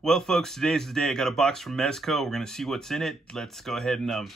Well, folks, today's the day. I got a box from Mezco. We're going to see what's in it. Let's go ahead and, um,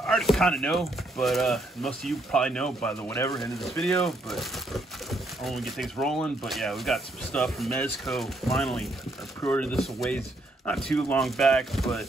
I already kind of know, but uh, most of you probably know by the whatever end of this video, but I want to get things rolling. But yeah, we got some stuff from Mezco. Finally, I pre-ordered this a ways, not too long back, but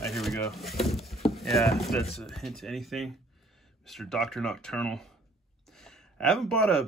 right, here we go. Yeah, that's a hint to anything. Mr. Dr. Nocturnal. I haven't bought a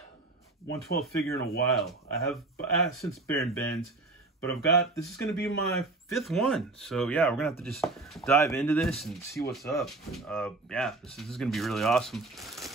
112 figure in a while. I have uh, since Baron Bends, but I've got, this is going to be my fifth one. So yeah, we're going to have to just dive into this and see what's up. Uh, yeah, this is, is going to be really awesome.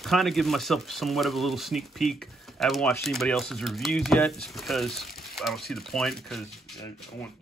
Kind of giving myself somewhat of a little sneak peek. I haven't watched anybody else's reviews yet just because I don't see the point because I want,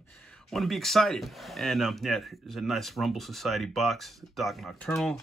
want to be excited. And um, yeah, there's a nice Rumble Society box, Doc Nocturnal.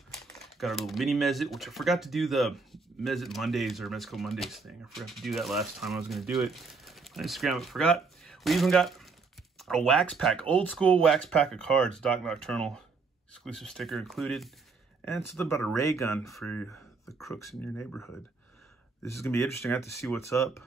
Got our little mini Mez-Itz, which I forgot to do the Mezit Mondays or Mezco Mondays thing. I forgot to do that last time I was going to do it on Instagram, but forgot. We even got a wax pack, old school wax pack of cards, Doc Nocturnal, exclusive sticker included, and something about a ray gun for the crooks in your neighborhood. This is going to be interesting. I have to see what's up.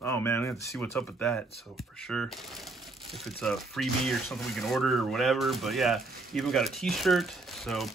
Oh man, I have to see what's up with that. So for sure, if it's a freebie or something we can order or whatever. But yeah, even got a t-shirt. So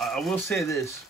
I will say this.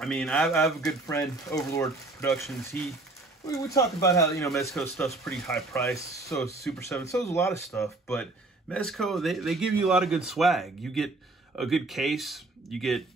I mean, I, I have a good friend, Overlord Productions. He, we, we talked about how, you know, Mezco stuff's pretty high priced. So Super 7. So is a lot of stuff. But Mezco, they, they give you a lot of good swag. You get a good case. You get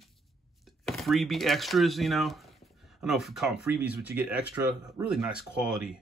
freebie extras, you know. I don't know if we call them freebies, but you get extra, really nice quality,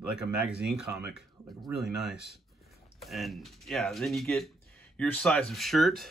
like a magazine comic, like really nice. And yeah, then you get your size of shirt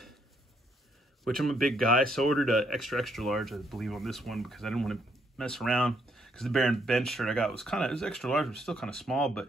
which I'm a big guy, so I ordered a extra extra large, I believe, on this one because I didn't want to mess around. Because the Baron Bends shirt I got was kind of it was extra large, but still kind of small. But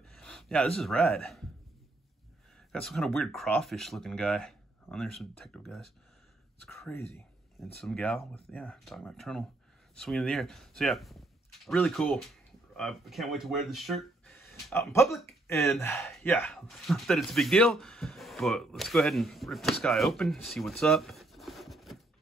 yeah, this is rad. Got some kind of weird crawfish looking guy on there, some detective guys. It's crazy. And some gal with yeah, talking about nocturnal swinging in the air. So yeah, really cool. I can't wait to wear this shirt out in public. And yeah, not that it's a big deal, but let's go ahead and rip this guy open, see what's up.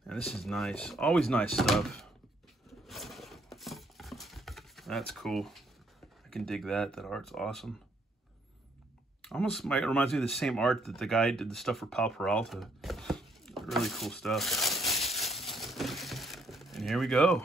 And this is nice. Always nice stuff. That's cool. I can dig that. That art's awesome. Almost might reminds me of the same art that the guy did the stuff for Pal Peralta. Really cool stuff. And here we go.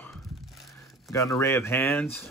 Got an array of hands.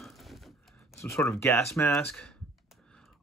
Some sort of gas mask.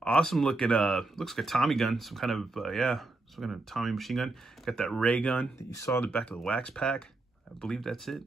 Awesome looking, uh, looks like a Tommy gun. Some kind of, uh, yeah, some kind of Tommy machine gun. Got that ray gun that you saw in the back of the wax pack. I believe that's it.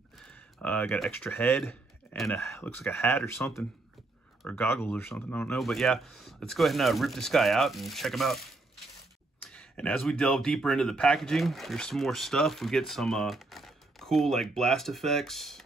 Uh, got extra head and a, looks like a hat or something. Or goggles or something, I don't know. But yeah, let's go ahead and uh, rip this guy out and check him out. And as we delve deeper into the packaging, there's some more stuff. We get some uh, cool like blast effects.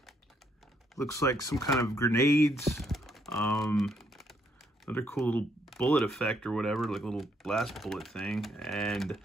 Looks like some kind of grenades. Um, another cool little bullet effect or whatever, like a little blast bullet thing. And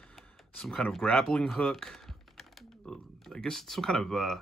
some kind of grappling hook. I guess it's some kind of uh,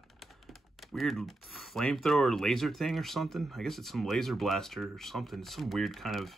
weird flamethrower laser thing or something. I guess it's some laser blaster or something. Some weird kind of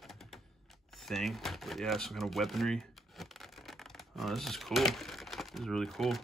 thing. But yeah, some kind of weaponry. Oh, this is cool. This is really cool.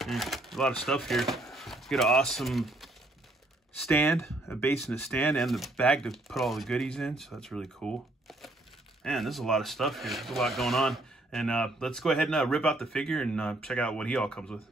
Mm, a lot of stuff here. Get an awesome stand, a base and a stand, and the bag to put all the goodies in. So that's really cool. Man, there's a lot of stuff here. There's a lot going on. And uh, let's go ahead and uh, rip out the figure and uh, check out what he all comes with.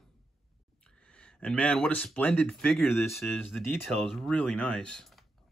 And man, what a splendid figure this is. The detail is really nice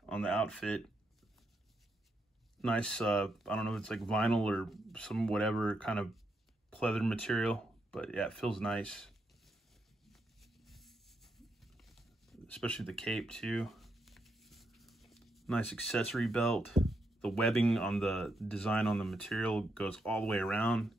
on the outfit. Nice, uh, I don't know if it's like vinyl or some whatever kind of pleather material. But yeah, it feels nice. Especially the cape too. Nice accessory belt. The webbing on the design on the material goes all the way around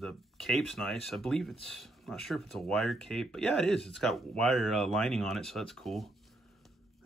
the cape's nice. I believe it's, not sure if it's a wire cape, but yeah, it is. It's got wire uh, lining on it, so that's cool.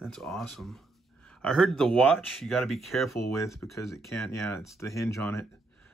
That's awesome. I heard the watch you got to be careful with because it can't, yeah, it's the hinge on it.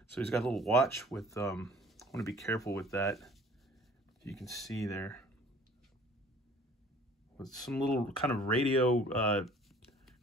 So he's got a little watch with, um, I want to be careful with that. You can see there. With some little kind of radio, uh,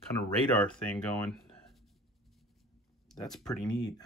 kind of radar thing going. That's pretty neat.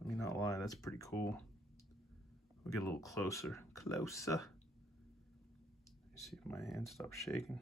Let me not lie, that's pretty cool. We'll get a little closer. Closer. See if my hand stops shaking.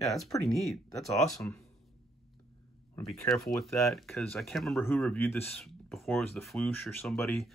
Yeah, that's pretty neat. That's awesome. I want to be careful with that because I can't remember who reviewed this before. It was the Floosh or somebody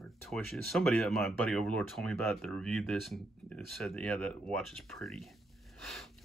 or Toys. Somebody that my buddy Overlord told me about that reviewed this and said that yeah, that watch is pretty.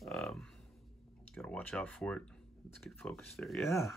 Um, gotta watch out for it. Let's get focused there. Yeah,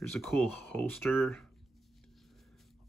there's a cool holster.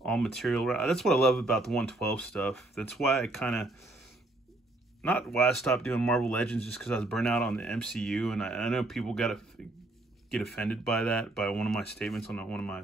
All material. That's what I love about the 112 stuff. That's why I kind of not why I stopped doing Marvel Legends, just because I was burnt out on the MCU, and I, I know people got to get offended by that, by one of my statements on one of my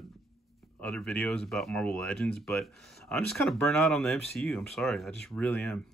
other videos about Marvel Legends, but I'm just kind of burnt out on the MCU. I'm sorry. I just really am.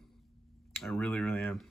I really, really am.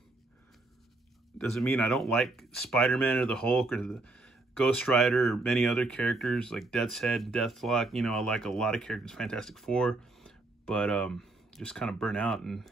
Doesn't mean I don't like Spider-Man or the Hulk or the Ghost Rider or many other characters like Death's Head, Deathlok. You know, I like a lot of characters, Fantastic Four, but um, just kind of burnt out and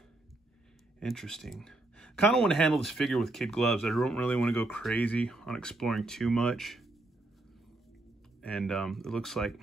interesting. Kind of want to handle this figure with kid gloves. I don't really want to go crazy on exploring too much. And um, it looks like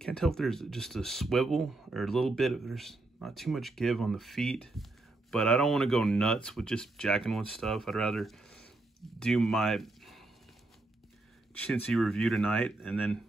can't tell if there's just a swivel or a little bit. Of, there's not too much give on the feet, but I don't want to go nuts with just jacking with stuff. I'd rather do my chintzy review tonight and then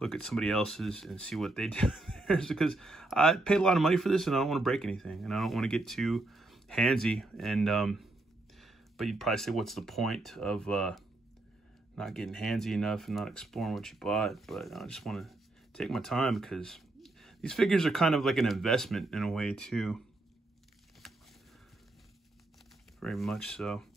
look at somebody else's and see what they do theirs because I paid a lot of money for this and I don't want to break anything and I don't want to get too handsy and um but you'd probably say what's the point of uh not getting handsy enough and not exploring what you bought but I just want to take my time because these figures are kind of like an investment in a way too. Very much so.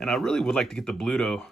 And I really would like to get the Bluto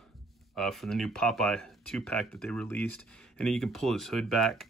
uh, for the new Popeye 2-pack that they released. And then you can pull his hood back.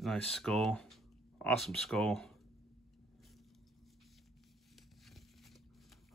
Nice skull. Awesome skull.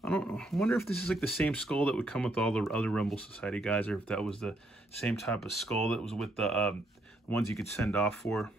I don't know. I wonder if this is like the same skull that would come with all the other Rumble Society guys, or if that was the same type of skull that was with the um, ones you could send off for.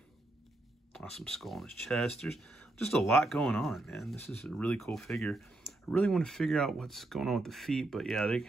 Awesome skull on his chest. There's just a lot going on, man. This is a really cool figure. I really want to figure out what's going on with the feet, but yeah, they,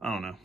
I don't know.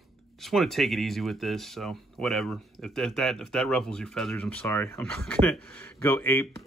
Just want to take it easy with this, so whatever. If, if that if that ruffles your feathers, I'm sorry. I'm not gonna go ape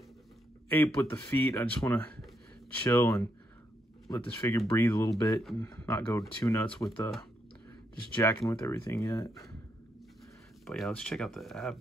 ape with the feet. I just want to chill and let this figure breathe a little bit and not go too nuts with uh, just jacking with everything yet. But yeah, let's check out the ab,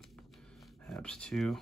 abs too.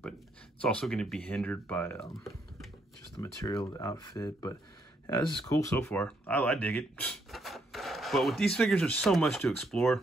But it's also going to be hindered by um, just the material of the outfit. But yeah, this is cool so far. I, I dig it. But with these figures, there's so much to explore.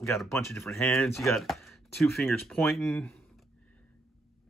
You got a bunch of different hands. You got two fingers pointing.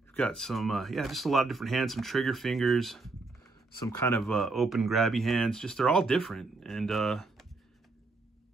You've got some, uh, yeah, just a lot of different hands, some trigger fingers, some kind of uh, open grabby hands. Just they're all different. And uh,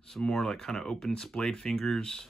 some more like kind of open splayed fingers,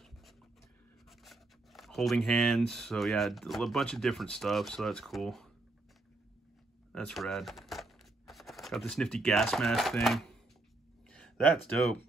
holding hands. So yeah, a bunch of different stuff. So that's cool. That's rad. Got this nifty gas mask thing. That's dope.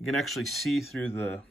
You can actually see through the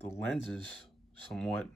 the lenses somewhat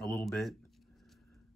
a little bit.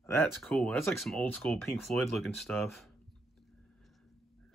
That's cool. That's like some old school Pink Floyd looking stuff.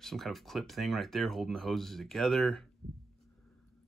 Some kind of clip thing right there holding the hoses together.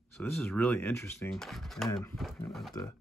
So this is really interesting. Man, to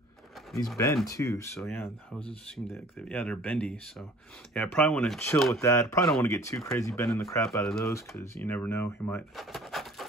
these bend too, so yeah, hoses seem to, yeah, they're bendy. So yeah, I probably want to chill with that. Probably don't want to get too crazy bending the crap out of those because you never know, you might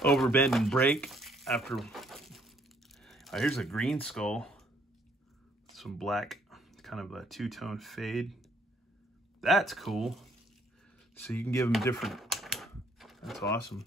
overbend and break after. Oh, here's a green skull, some black, kind of a two-tone fade. That's cool. So you can give them different. That's awesome.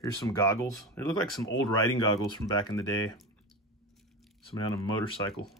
Here's some goggles. They look like some old riding goggles from back in the day. Somebody on a motorcycle.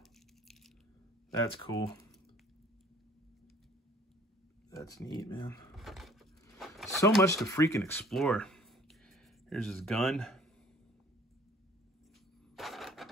That's cool. That's neat, man. So much to freaking explore. Here's his gun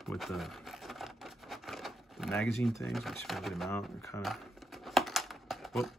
with the, the magazine things. Let's see if I can get him out. They're kind of, whoop.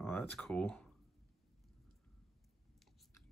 Oh, that's cool.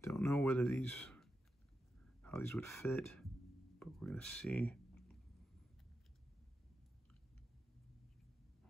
Don't know whether these, how these would fit, but we're gonna see.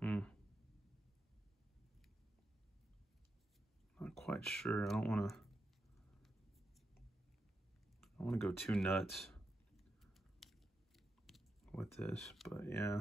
Hmm. Not quite sure. I don't want to. I want to go too nuts with this, but yeah.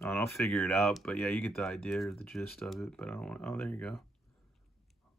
I will figure it out, but yeah, you get the idea or the gist of it, but I don't want, oh, there you go.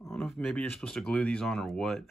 I don't know if maybe you're supposed to glue these on or what.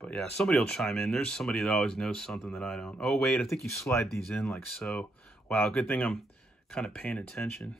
But yeah, somebody will chime in. There's somebody that always knows something that I don't. Oh, wait, I think you slide these in like so. Wow, good thing I'm kind of paying attention.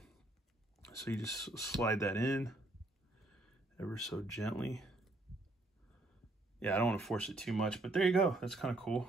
So you just slide that in ever so gently. Yeah, I don't want to force it too much, but there you go. That's kind of cool.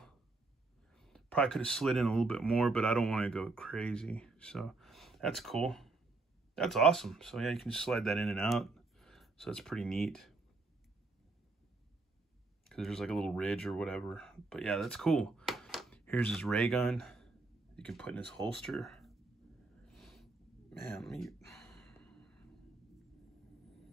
Probably could have slid in a little bit more, but I don't want to go crazy. So that's cool. That's awesome. So yeah, you can just slide that in and out. So that's pretty neat. Because there's like a little ridge or whatever. But yeah, that's cool. Here's his ray gun. You can put in his holster. Man, me.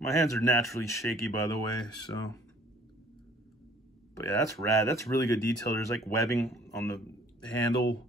My hands are naturally shaky, by the way, so. But yeah, that's rad. That's really good detail. There's like webbing on the handle.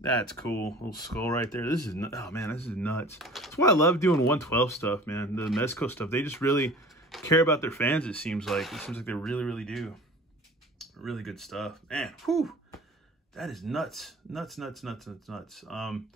That's cool. Little skull right there. This is, oh man, this is nuts. That's why I love doing 112 stuff, man. The Mezco stuff. They just really care about their fans, it seems like. It seems like they really, really do. Really good stuff. Man, whew. That is nuts. Nuts, nuts, nuts, nuts, nuts. Um,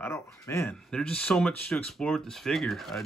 I don't, man, there's just so much to explore with this figure. I,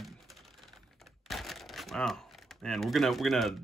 wow, man, we're gonna, we're gonna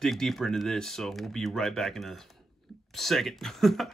dig deeper into this, so we'll be right back in a second.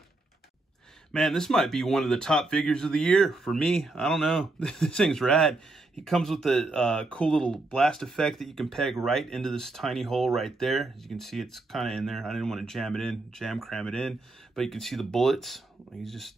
man, this might be one of the top figures of the year for me. I don't know. this thing's rad. He comes with a uh, cool little blast effect that you can peg right into this tiny hole right there. As you can see, it's kind of in there. I didn't want to jam it in, jam cram it in, but you can see the bullets. He's just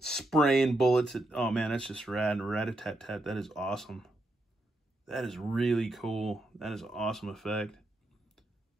spraying bullets. At, oh man, that's just rad. Rat-a-tat-tat. That is awesome. That is really cool. That is awesome effect.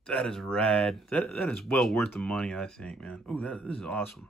That is rad. That that is well worth the money, I think, man. Oh, that this is awesome.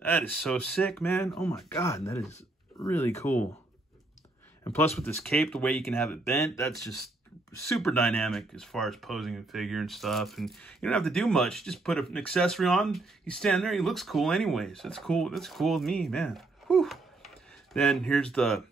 That is so sick, man. Oh my god, that is really cool. And plus with this cape, the way you can have it bent, that's just super dynamic as far as posing and figure and stuff. And you don't have to do much. Just put an accessory on. He's standing there. He looks cool anyways. That's cool. That's cool with me, man. Whew. Then here's the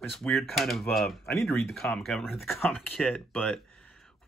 this weird kind of, uh, I need to read the comic. I haven't read the comic yet, but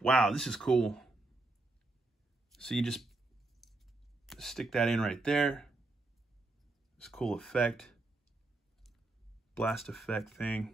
wow, this is cool. So you just stick that in right there. This cool effect. Blast effect thing.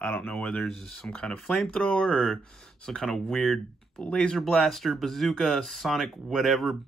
I don't know whether it's some kind of flamethrower or some kind of weird laser blaster, bazooka, sonic, whatever,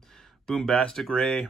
boombastic ray.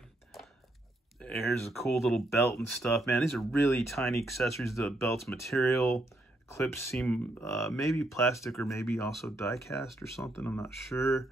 There's a cool little belt and stuff. Man, these are really tiny accessories. The belt's material. Clips seem uh, maybe plastic or maybe also die cast or something. I'm not sure.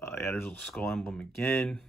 Uh, yeah, there's a little skull emblem again.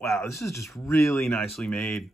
Wow, this is just really nicely made.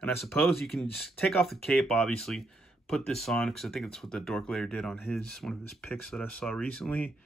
And I suppose you can just take off the cape, obviously, put this on because I think it's what the Dork Layer did on his one of his picks that I saw recently.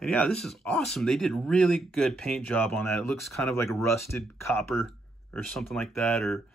And yeah, this is awesome. They did really good paint job on that. It looks kind of like rusted copper or something like that. Or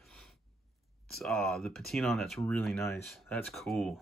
oh, the patina on that's really nice. That's cool.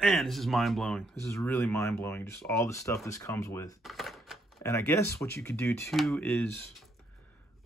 Man, this is mind blowing. This is really mind blowing. Just all the stuff this comes with. And I guess what you could do too is,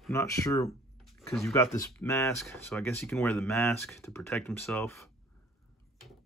I'm not sure because you've got this mask. So I guess he can wear the mask to protect himself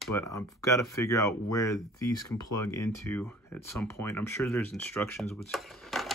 but I've got to figure out where these can plug into at some point. I'm sure there's instructions, which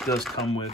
does come with.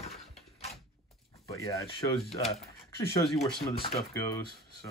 But yeah, it shows uh, actually shows you where some of the stuff goes. So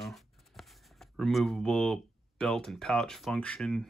removable belt and pouch function.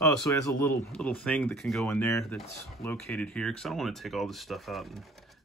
Oh, so it has a little little thing that can go in there that's located here because I don't want to take all this stuff out and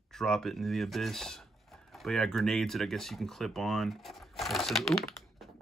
drop it into the abyss. But yeah, grenades that I guess you can clip on. Like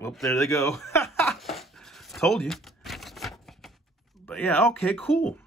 oop, there they go. Told you. But yeah, okay, cool.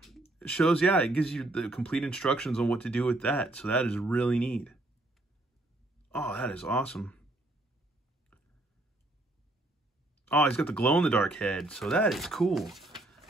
It shows, yeah, it gives you the complete instructions on what to do with that. So that is really neat. Oh, that is awesome. Oh, he's got the glow-in-the-dark head. So that is cool.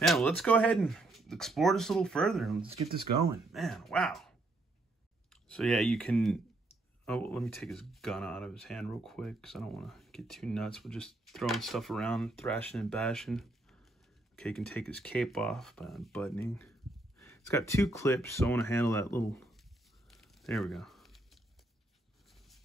Man, let's go ahead and explore this a little further and let's get this going. Man, wow. So yeah, you can... Oh, let me take his gun out of his hand real quick because I don't want to get too nuts with just throwing stuff around, thrashing and bashing. Okay, you can take his cape off by unbuttoning. It's got two clips, so I want to handle that little... There we go.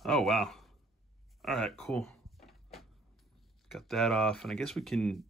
Oh, wow. All right, cool. Got that off, and I guess we can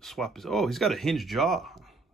swap his... Oh, he's got a hinged jaw.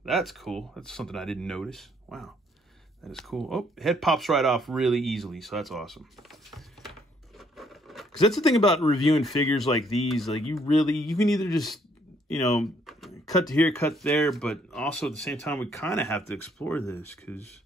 That's cool. That's something I didn't notice. Wow. That is cool. Oh, head pops right off really easily, so that's awesome. Because that's the thing about reviewing figures like these. Like, you really, you can either just, you know, cut to here, cut there, but also at the same time, we kind of have to explore this because,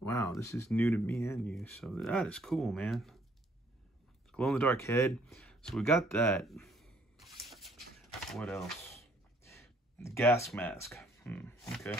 wow, this is new to me and you. So that is cool, man. Glow in the dark head. So we got that. What else? The gas mask. Hmm, okay.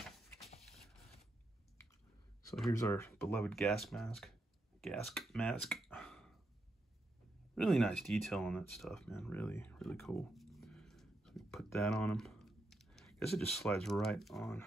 So here's our beloved gas mask. Gas mask. Really nice detail on that stuff, man. Really, really cool. So we put that on him. I Guess it just slides right on.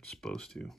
It's supposed to.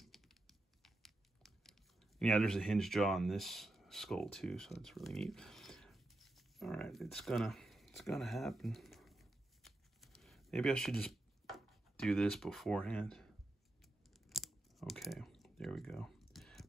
Yeah, there's a hinge jaw on this skull too, so that's really neat. All right, it's gonna, it's gonna happen. Maybe I should just do this beforehand. Okay, there we go.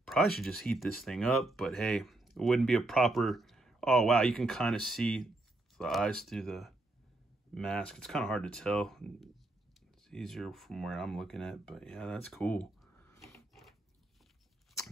Probably should just heat this thing up, but hey, it wouldn't be a proper, oh wow, you can kind of see the eyes through the mask. It's kind of hard to tell. It's easier from where I'm looking at, but yeah, that's cool.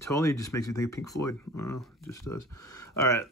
Totally just makes me think of Pink Floyd. Well, it just does. All right.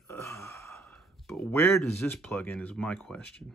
But where does this plug in is my question.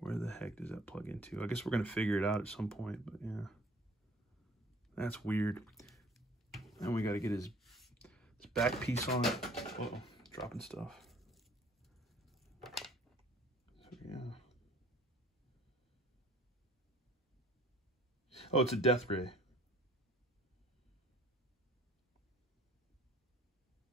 Where the heck does that plug into? I guess we're going to figure it out at some point, but yeah. That's weird. And we got to get his, his back piece on. Uh oh dropping stuff. So yeah. Oh, it's a death ray.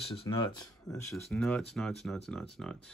That's just nuts. That's just nuts, nuts, nuts, nuts, nuts.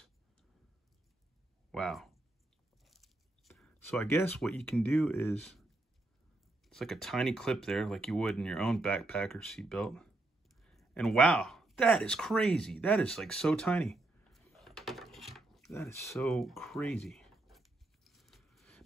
Wow. So I guess what you can do is, it's like a tiny clip there, like you would in your own backpack or seatbelt. And wow, that is crazy. That is like so tiny. That is so crazy.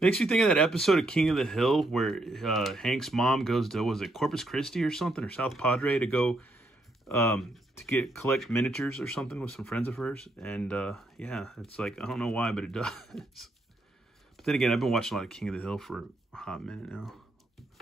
Makes you think of that episode of King of the Hill where uh, Hank's mom goes to, was it Corpus Christi or something, or South Padre to go um, to get collect miniatures or something with some friends of hers. And uh, yeah, it's like, I don't know why, but it does. but then again, I've been watching a lot of King of the Hill for a hot minute now,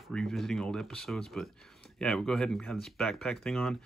revisiting old episodes. But yeah, we'll go ahead and have this backpack thing on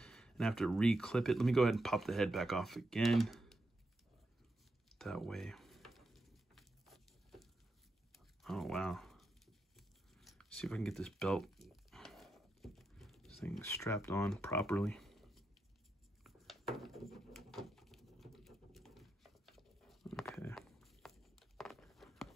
and I have to re-clip it. Let me go ahead and pop the head back off again. That way. Oh, wow. See if I can get this belt, this thing strapped on properly. Okay.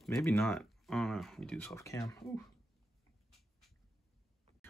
Maybe not. I don't know. Let me do this off cam. Ooh.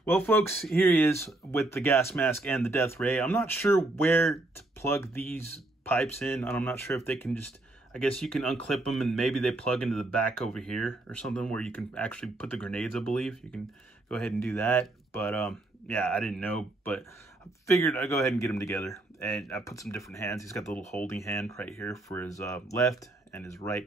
Well, folks, here he is with the gas mask and the death ray. I'm not sure where to plug these pipes in, and I'm not sure if they can just, I guess you can unclip them and maybe they plug into the back over here or something where you can actually put the grenades, I believe. You can go ahead and do that. But um, yeah, I didn't know, but I figured I'd go ahead and get them together. And I put some different hands. He's got the little holding hand right here for his uh, left and his right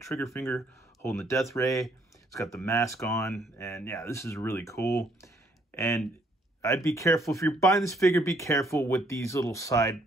trigger finger holding the death ray. He's got the mask on. And yeah, this is really cool. And I'd be careful. If you're buying this figure, be careful with these little side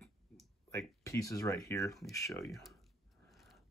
like pieces right here. Let me show you.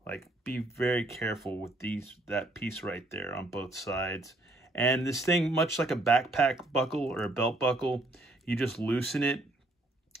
Like, be very careful with these that piece right there on both sides. And this thing, much like a backpack buckle or a belt buckle, you just loosen it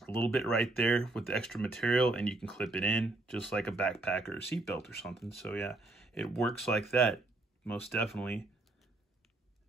a little bit right there with the extra material and you can clip it in just like a backpack or a seatbelt or something. So yeah, it works like that, most definitely.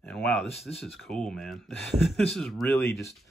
And wow, this this is cool, man. this is really just,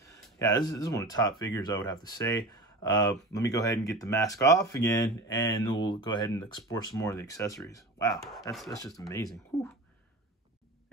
yeah, this is, this is one of the top figures I would have to say. Uh, let me go ahead and get the mask off again, and we'll go ahead and explore some more of the accessories. Wow, that's that's just amazing. Whew.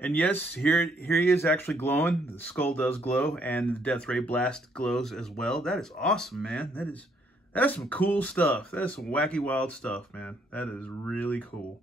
And yes, here here he is actually glowing. The skull does glow, and the Death Ray Blast glows as well. That is awesome, man. That is that's some cool stuff. That is some wacky, wild stuff, man. That is really cool.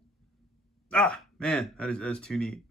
Ah, man, that is, that is too neat.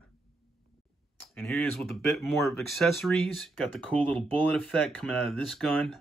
And here he is with a bit more of accessories. Got the cool little bullet effect coming out of this gun.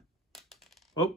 Oh,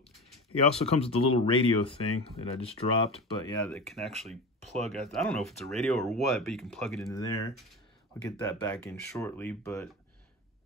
he also comes with the little radio thing that I just dropped. But yeah, that can actually plug. I don't know if it's a radio or what, but you can plug it into there. I'll get that back in shortly. But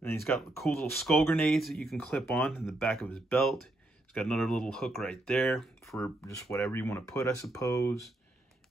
and he's got cool little skull grenades that you can clip on in the back of his belt. He's got another little hook right there for just whatever you want to put, I suppose.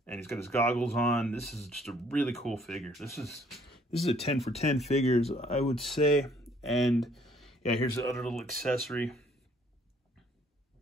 And he's got his goggles on. This is just a really cool figure. This is this is a 10 for 10 figures, I would say. And yeah, here's the other little accessory.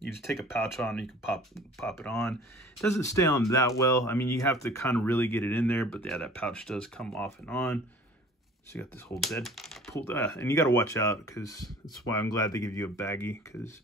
You just take a pouch on, and you can pop pop it on. It doesn't stay on that well. I mean, you have to kind of really get it in there, but yeah, that pouch does come off and on. So you got this whole dead pulled, uh, and you got to watch out because that's why I'm glad they give you a baggie because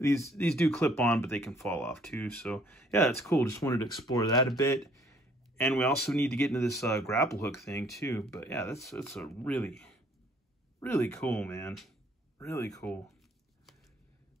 these these do clip on, but they can fall off too. So yeah, that's cool. Just wanted to explore that a bit. And we also need to get into this uh, grapple hook thing too. But yeah, that's that's a really, really cool, man. Really cool.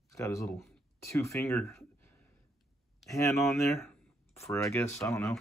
He's got his little two finger hand on there for, I guess, I don't know.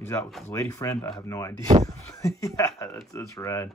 He's out with his lady friend. I have no idea. yeah, that's, that's rad.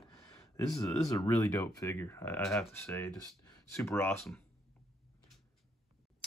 This is, a, this is a really dope figure, I, I have to say. Just super awesome.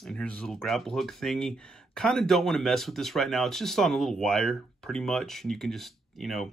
And here's this little grapple hook thingy. Kind of don't want to mess with this right now. It's just on a little wire, pretty much. And you can just, you know,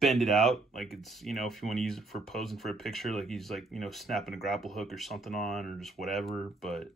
bend it out. Like it's, you know, if you want to use it for posing for a picture, like he's like, you know, snapping a grapple hook or something on or just whatever. But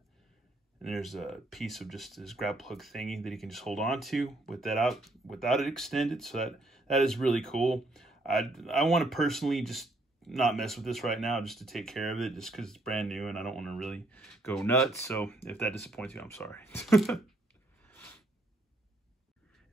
there's a piece of just his grapple hook thingy that he can just hold on to with that out without it extended. So that, that is really cool. I, I want to personally just not mess with this right now just to take care of it just because it's brand new and I don't want to really go nuts. So if that disappoints you, I'm sorry.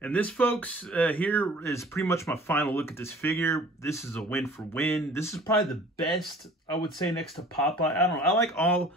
and this, folks, uh, here is pretty much my final look at this figure. This is a win for win. This is probably the best, I would say, next to Popeye. I don't know. I like all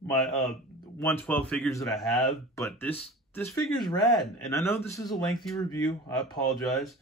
my uh, 112 figures that I have, but this this figure is rad. And I know this is a lengthy review. I apologize.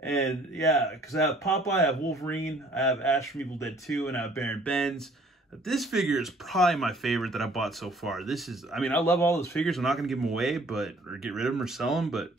And yeah, because I have Popeye, I have Wolverine, I have Ash from Evil Dead 2, and I have Baron Bends. This figure is probably my favorite that I bought so far. This is, I mean, I love all those figures. I'm not going to give them away, but, or get rid of them or sell them, but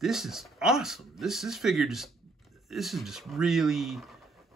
this is awesome. This, this figure just, this is just really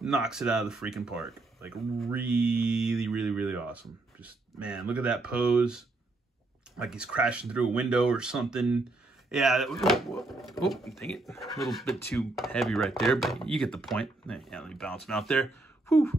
knocks it out of the freaking park. Like, really, really, really awesome. Just, man, look at that pose. Like he's crashing through a window or something. Yeah, oh, oh, dang it. A little bit too heavy right there, but you get the point. Yeah, let me balance him out there. Whew.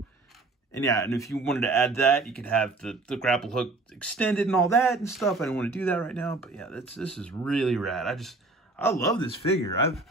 And yeah, and if you wanted to add that, you could have the, the grapple hook extended and all that and stuff. I don't want to do that right now, but yeah, that's this is really rad. I just, I love this figure. I've,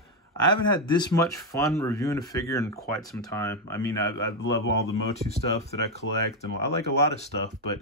I haven't had this much fun reviewing a figure in quite some time. I mean, I, I love all the Motu stuff that I collect, and I like a lot of stuff, but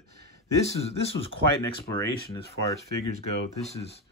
this is this was quite an exploration as far as figures go. This is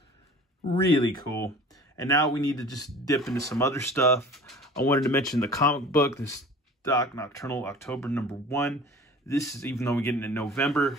really cool. And now we need to just dip into some other stuff. I wanted to mention the comic book, this Doc Nocturnal October number one. This is, even though we get into November,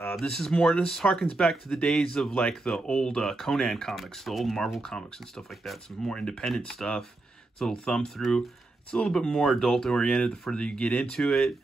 uh, this is more, this harkens back to the days of like the old uh, Conan comics, the old Marvel comics and stuff like that. Some more independent stuff. It's a little thumb through. It's a little bit more adult oriented the further you get into it.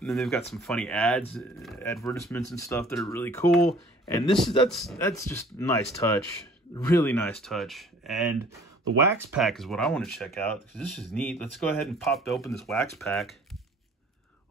And then they've got some funny ads, advertisements and stuff that are really cool. And this is that's that's just nice touch, really nice touch. And the wax pack is what I want to check out. This is neat. Let's go ahead and pop open this wax pack.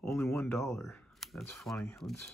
Only one dollar. That's funny. Let's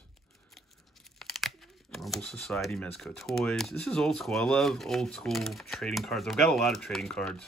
Rumble Society, Mezco Toys. This is old school. I love old school trading cards. I've got a lot of trading cards,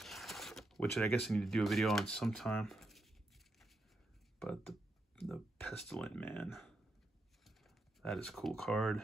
which I guess I need to do a video on sometime. But the the Pestilent Man. That is cool card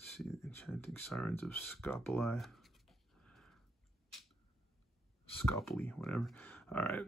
see, enchanting sirens of Scopoli. Scopoli, whatever. All right.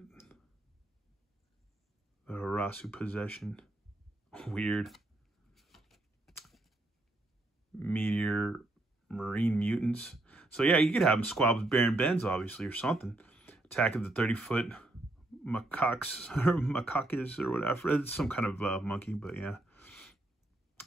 The Harasu possession. Weird. Meteor Marine Mutants. So yeah, you could have them squab with Baron Bends, obviously, or something. Attack of the 30-foot macaques, or macaques, or whatever. It's some kind of uh, monkey, but yeah.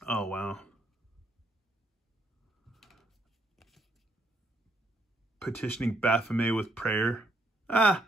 Oh, wow. petitioning Baphomet with prayer. Ah,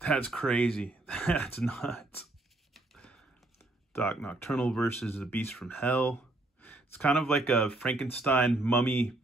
that's crazy. That's nuts. Doc Nocturnal versus the Beast from Hell. It's kind of like a Frankenstein mummy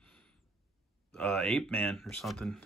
uh, ape man or something.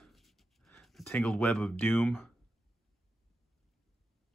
The Tangled Web of Doom.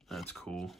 That's cool.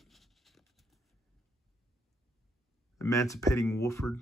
Emancipating Wolford.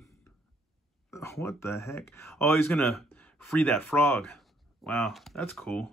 What the heck? Oh, he's going to free that frog. Wow, that's cool.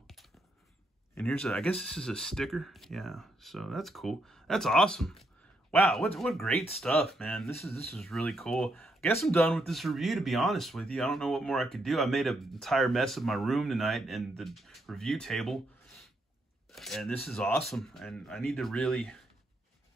And here's a, I guess this is a sticker. Yeah, so that's cool. That's awesome. Wow, what what great stuff, man. This is this is really cool. I guess I'm done with this review, to be honest with you. I don't know what more I could do. I made an entire mess of my room tonight and the review table. And this is awesome. And I need to really,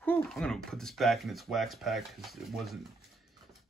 whew, I'm to put this back in its wax pack because it wasn't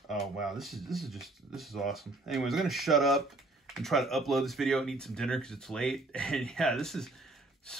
Oh wow, this is this is just this is awesome. Anyways, I'm gonna shut up and try to upload this video and eat some dinner because it's late. And yeah, this is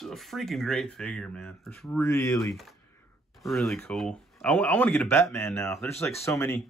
a freaking great figure, man. It's really, really cool. I, I want to get a Batman now. There's like so many.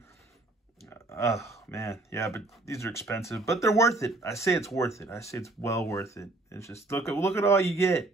Oh man, yeah, but these are expensive, but they're worth it. I say it's worth it. I say it's well worth it. It's just look at look at all you get,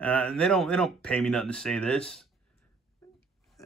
uh, and they don't they don't pay me nothing to say this.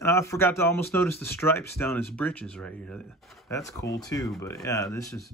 And I forgot to almost notice the stripes down his britches right here. That's cool too. But yeah, this is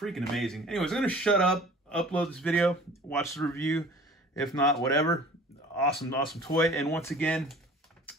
freaking amazing. Anyways, I'm gonna shut up, upload this video, watch the review. If not, whatever. Awesome, awesome toy. And once again,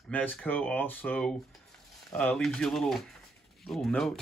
Mezco also uh, leaves you a little little note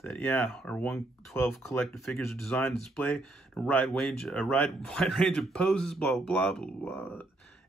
that yeah, our 112 collector figures are designed to display a wide range, a wide, wide range of poses, blah blah blah blah.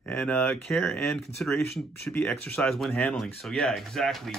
And uh, care and consideration should be exercised when handling. So yeah, exactly.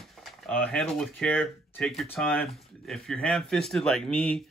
Uh, handle with care. Take your time. If you're ham-fisted like me,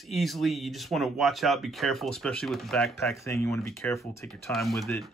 it's easily, you just want to watch out, be careful, especially with the backpack thing. You want to be careful, take your time with it,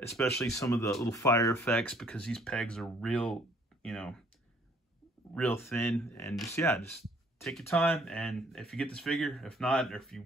especially some of the little fire effects because these pegs are real, you know, real thin. And just, yeah, just take your time. And if you get this figure, if not, or if you,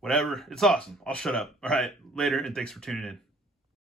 whatever, it's awesome. I'll shut up. All right, later, and thanks for tuning in.